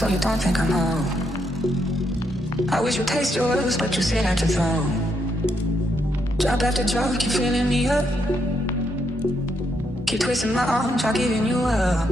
so you don't think I'm home. I wish you taste yours, but you sit at your throne. Drop after drop, keep filling me up. Keep twisting my arm, try giving you up.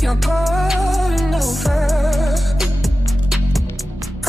You're pouring over.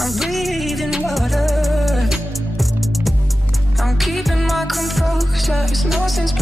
I'm breathing water. I'm keeping my composure. It's no sense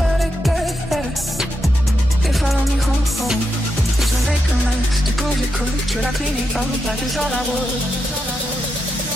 could? Should I clean it up like it's all I would?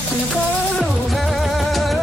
When you pour over.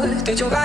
Like you thought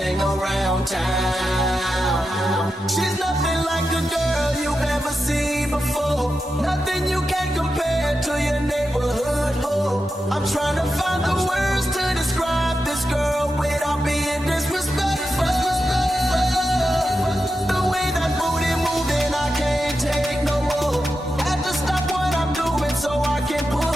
everything around town. She's nothing like a girl you've ever seen before. Nothing you can compare to your neighborhood hoe. I'm trying to find the words to describe this girl without being.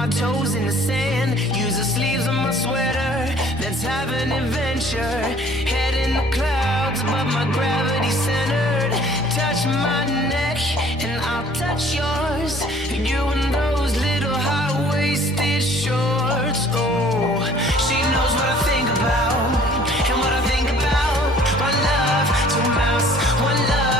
my toes in the sand, use the sleeves of my sweater. Let's have an adventure.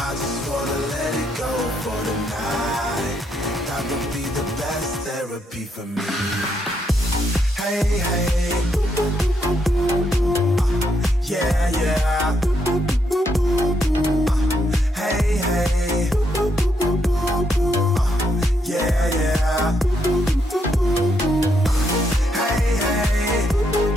I just wanna let it go for tonight. That would be the best therapy for me. Hey, hey. Uh, yeah, yeah. Uh, hey, hey.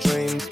dreams.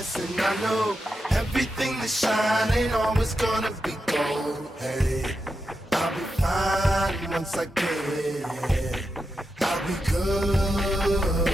listen, I know everything that shine ain't always gonna be gold. Hey, I'll be fine once I get it. I'll be good.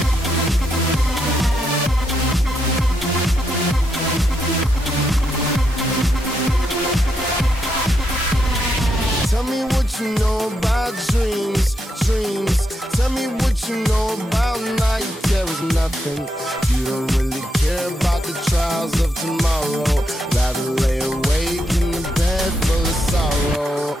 you know about dreams, dreams. Tell me what you know about night. There is nothing. You don't really care about the trials of tomorrow. Rather lay awake in the bed full of sorrow.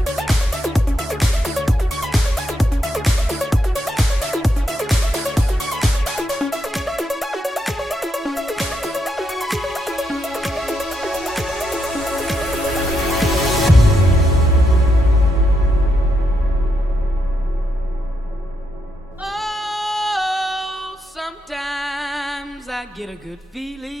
Get a good feeling,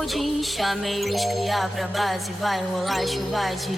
coldinho, chamei os criar pra base, vai rolar chuva de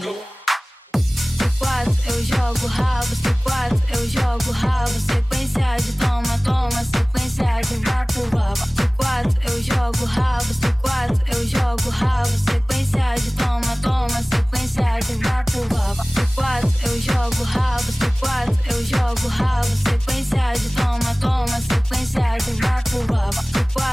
C4 eu jogo rabo, C4 eu jogo rabo, sequência de toma, toma, sequência de vapo, vapo. C4 eu jogo rabo, C4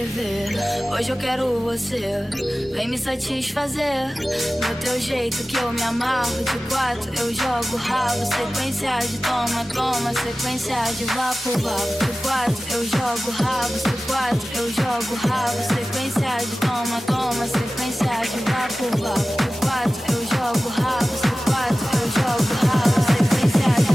ferver. Hoje eu quero você, vem me satisfazer. Do teu jeito que eu me amarro, de quatro eu jogo rabo. Sequência de toma, toma, sequência de vapo, vapo. De quatro eu jogo rabo, de quatro eu jogo rabo. Sequência de toma, toma, sequência de vapo, vapo. De quatro eu jogo rabo,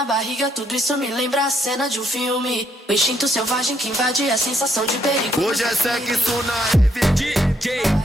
na barriga, tudo isso me lembra a cena de um filme. O instinto selvagem que invade a sensação de perigo. Hoje é sexo na DJ.